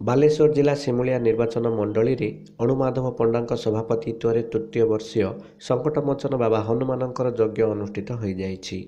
ବାଲେଶ୍ୱର ଜିଲ୍ଲା ସିମୁଳିଆ ନିର୍ବାଚନ ମଣ୍ଡଳୀରେ ଅଣୁମାଧବ ପଣ୍ଡାଙ୍କ ସଭାପତିତ୍ୱରେ ତୃତୀୟ ବର୍ଷୀୟ ସଙ୍କଟମୋଚନ ବାବା ହନୁମାନଙ୍କର ଯଜ୍ଞ ଅନୁଷ୍ଠିତ ହୋଇଯାଇଛି।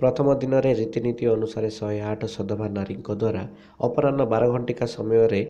ପ୍ରଥମ ଦିନରେ ରୀତିନୀତି ଅନୁସାରେ ଶହେ ଆଠ ସଧବା ନାରୀଙ୍କ ଦ୍ୱାରା ଅପରାହ୍ନ ବାର ଘଣ୍ଟିକା ସମୟରେ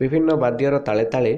ବିଭିନ୍ନ ବାଦ୍ୟର ତାଳେ ତାଳେ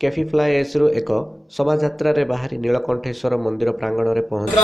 କେଫିଫ୍ଲାଏସ୍ରୁ ଏକ ଶୋଭାଯାତ୍ରାରେ ବାହାରି ନୀଳକଣ୍ଠେଶ୍ୱର ମନ୍ଦିର ପ୍ରାଙ୍ଗଣରେ ପହଞ୍ଚି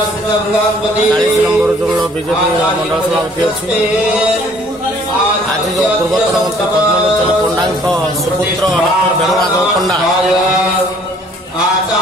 ଆଜି ଯେଉଁ ପୂର୍ବତନ ମନ୍ତ୍ରୀ ପଦ୍ମଲୋଚନ ପଣ୍ଡାଙ୍କ ସୁପୁତ୍ର ଡକ୍ଟର ବେଣୁମାଧବ ପଣ୍ଡା।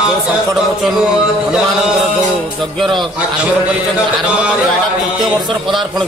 ଯେଉଁ ସଙ୍କଟ ହନୁମାନଙ୍କର ଯେଉଁ ଯଜ୍ଞର ଆରମ୍ଭ କରିଛନ୍ତି ଆରମ୍ଭ କରି ଏଇଟା ତୃତୀୟ ବର୍ଷର ପଦାର୍ପଣ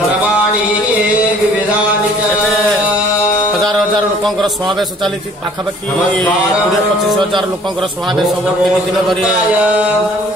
ହଜାର ହଜାର ଲୋକଙ୍କର ସମାବେଶ ଚାଲିଛି। ପାଖାପାଖି କୋଡ଼ିଏ ପଚିଶ ହଜାର ଲୋକଙ୍କର ସମାବେଶ ହେବ। ତିନି ଦିନ ଧରି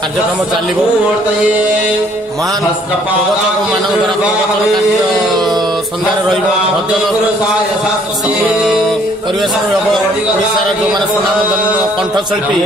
କାର୍ଯ୍ୟକ୍ରମ ଚାଲିବ। ମହାନ ପ୍ରବଚକ ମାନଙ୍କ ଦ୍ୱାରା ପ୍ରବଚନ କାର୍ଯ୍ୟ সন্ধ্যায় রহব ভজন পরিবেশন হব। ওড়িশার যে সুনামধন্য কণ্ঠশিল্পী।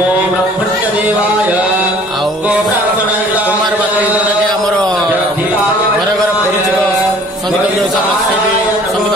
আুমার বাতি যেটাকি আমার ঘরে ঘরে পরিচিত সংগীত হিসাবে সে বি সংগীত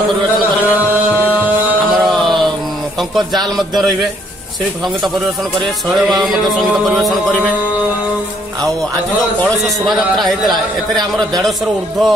পঙ্কজ জাল মধ্যে রহবে ସେ ବି ସଙ୍ଗୀତ ପରିବେଷଣ କରିବେ ଶୈଳ ବାବା ମଧ୍ୟ ସଙ୍ଗୀତ ପରିବେଷଣ କରିବେ। ଆଉ ଆଜି ଯେଉଁ କଳସ ଶୋଭାଯାତ୍ରା ହେଇଥିଲା ଏଥିରେ ଆମର ଦେଢ଼ଶହର ଉର୍ଦ୍ଧ୍ୱ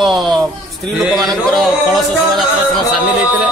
ସ୍ତ୍ରୀ ଲୋକମାନଙ୍କର କଳସ ଶୋଭାଯାତ୍ରା ସେମାନେ ସାମିଲ ହେଇଥିଲେ।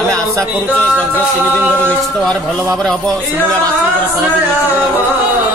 ଆମେ ଆଶା କରୁଛୁ ଯଜ୍ଞ ତିନି ଦିନ ଧରି ନିଶ୍ଚିତ ଭାବରେ ଭଲ ଭାବରେ ହେବ। ଶିମୁଳିଆ ବାସୀଙ୍କର ସହଯୋଗ ନିଶ୍ଚିତ ହେବ।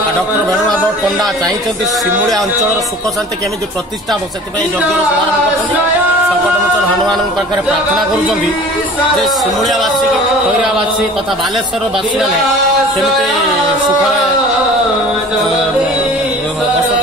ଆଉ ଡକ୍ଟର ବେଣୁମାଧବ ପଣ୍ଡା ଚାହିଁଛନ୍ତି ଶିମୁଳିଆ ଅଞ୍ଚଳର ସୁଖ ଶାନ୍ତି କେମିତି ପ୍ରତିଷ୍ଠା ହେବ ସେଥିପାଇଁ ଯଜ୍ଞର ଶୁଭାରମ୍ଭ କରୁଛନ୍ତି। ସଙ୍କଟମୋଚନ ହନୁମାନଙ୍କ ପାଖରେ ପ୍ରାର୍ଥନା କରୁଛନ୍ତି ଯେ ଶିମୁଳିଆବାସୀ ଖଇରାବାସୀ ତଥା ବାଲେଶ୍ୱର କେମିତି ସୁଖରେ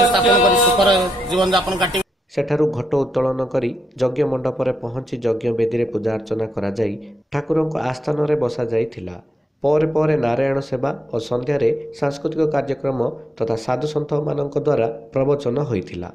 ସ୍ଥାପନ କରି ସୁଖରେ ଜୀବନଯାପନ କାଟି ସେଠାରୁ ଘଟ ଉତ୍ତୋଳନ କରି ଯଜ୍ଞ ମଣ୍ଡପରେ ପହଞ୍ଚି ଯଜ୍ଞ ବେଦୀରେ ପୂଜା ଅର୍ଚ୍ଚନା କରାଯାଇ ଠାକୁରଙ୍କ ଆସ୍ଥାନରେ ବସାଯାଇଥିଲା। ପରେ ପରେ ନାରାୟଣ ସେବା ଓ ସନ୍ଧ୍ୟାରେ ସାଂସ୍କୃତିକ କାର୍ଯ୍ୟକ୍ରମ ତଥା ସାଧୁସନ୍ଥମାନଙ୍କ ଦ୍ୱାରା ପ୍ରବଚନ ହୋଇଥିଲା।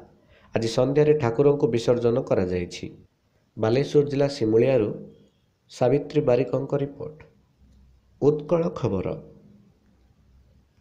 ଆଜି ସନ୍ଧ୍ୟାରେ ଠାକୁରଙ୍କୁ ବିସର୍ଜନ କରାଯାଇଛି ବାଲେଶ୍ୱର ଜିଲ୍ଲା ସିମୁଳିଆରୁ ସାବିତ୍ରୀ ବାରିକଙ୍କ ରିପୋର୍ଟ ଉତ୍କଳ ଖବର